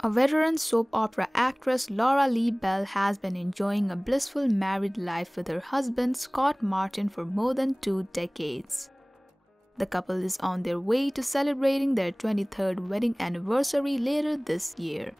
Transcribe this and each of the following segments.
A veteran soap opera actress, Lauralee Bell, has been enjoying a blissful married life with her husband, Scott Martin, for more than two decades. The couple is on their way to celebrating their 23rd wedding anniversary later this year.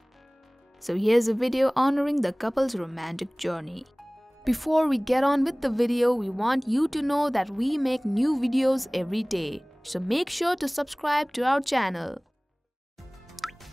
So here's a video honoring the couple's romantic journey. Before we get on with the video, we want you to know that we make new videos every day. So make sure to subscribe to our channel.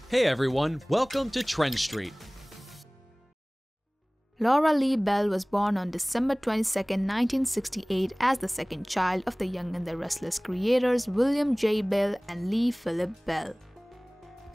Hey everyone, welcome to Trend Street. Lauralee Bell was born on December 22, 1968 as the second child of the Young and the Restless creators William J. Bell and Lee Phillip Bell.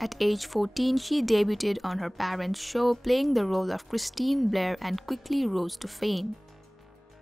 At age 14, she debuted on her parents' show playing the role of Christine Blair and quickly rose to fame.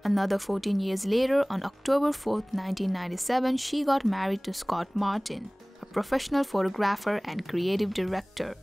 Another 14 years later, on October 4, 1997, she got married to Scott Martin professional photographer and creative director.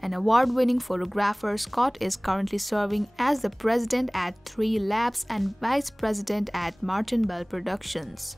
An award-winning photographer, Scott is currently serving as the president at 3 Labs and vice president at Martin Bell Productions.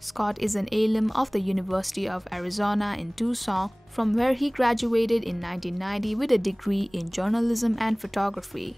Scott is an alum of the University of Arizona in Tucson, from where he graduated in 1990 with a degree in journalism and photography.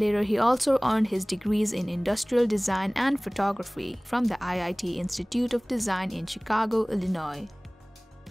Later, he also earned his degrees in industrial design and photography from the IIT Institute of Design in Chicago, Illinois.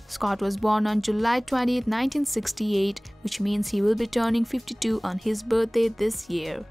Scott was born on July 20, 1968, which means he will be turning 52 on his birthday this year.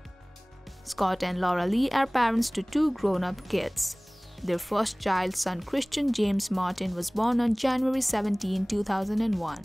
Scott and Lauralee are parents to two grown-up kids. Their first child, son Christian James Martin, was born on January 17, 2001.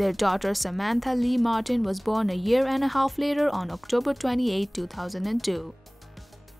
Their daughter Samantha Lee Martin was born a year and a half later on October 28, 2002.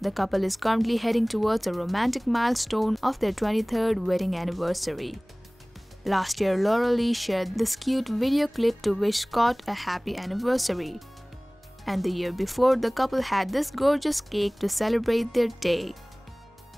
The couple is currently heading towards a romantic milestone of their 23rd wedding anniversary. Last year, Lauralee shared this cute video clip to wish Scott a happy anniversary. And the year before, the couple had this gorgeous cake to celebrate their day.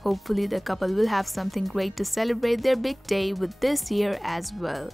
Hopefully, the couple will have something great to celebrate their big day with this year as well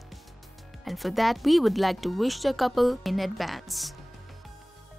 and for that we would like to wish the couple in advance.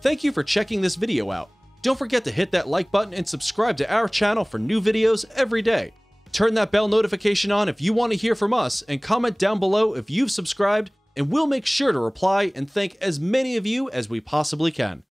Thank you for checking this video out. Don't forget to hit that like button and subscribe to our channel for new videos every day. Turn that bell notification on if you want to hear from us and comment down below if you've subscribed and we'll make sure to reply and thank as many of you as we possibly can.